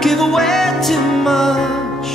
give away too much.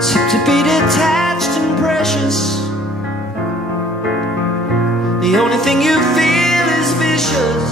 Seem to be detached and precious The only thing you feel is vicious.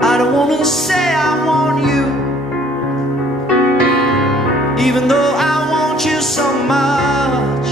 I don't want to say I want you Even though I want you so much.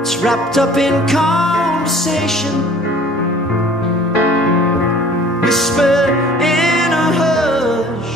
It's wrapped up in conversation whispered in a hush.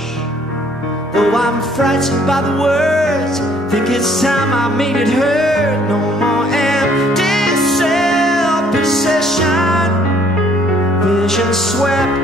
Though I'm frightened by the words, think it's time I made it hurt. No more empty self possession, vision swept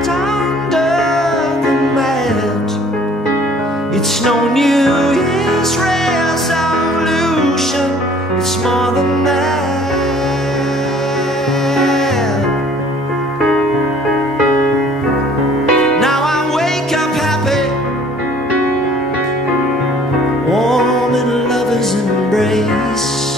lover's embrace.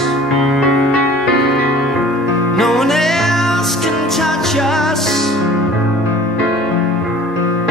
No one else can touch us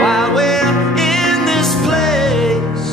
while we're in this place.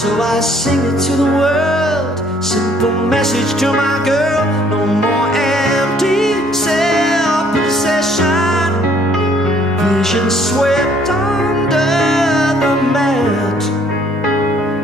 So I sing it to the world, simple message to my girl. No more empty self-possession, vision swept under the mat.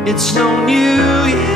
It's no New Year's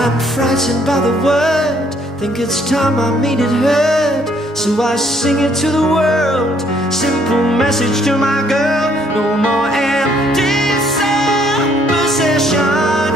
I'm frightened by the word, think it's time I made it heard. So I sing it to the world, simple message to my girl. No more empty self-possession,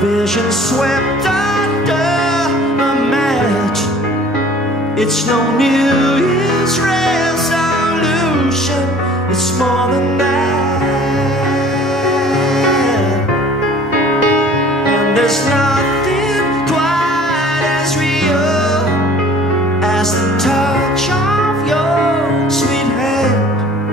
vision swept under the mat. It's no New Year's resolution, it's more than that. And there's nothing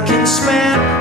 I can spend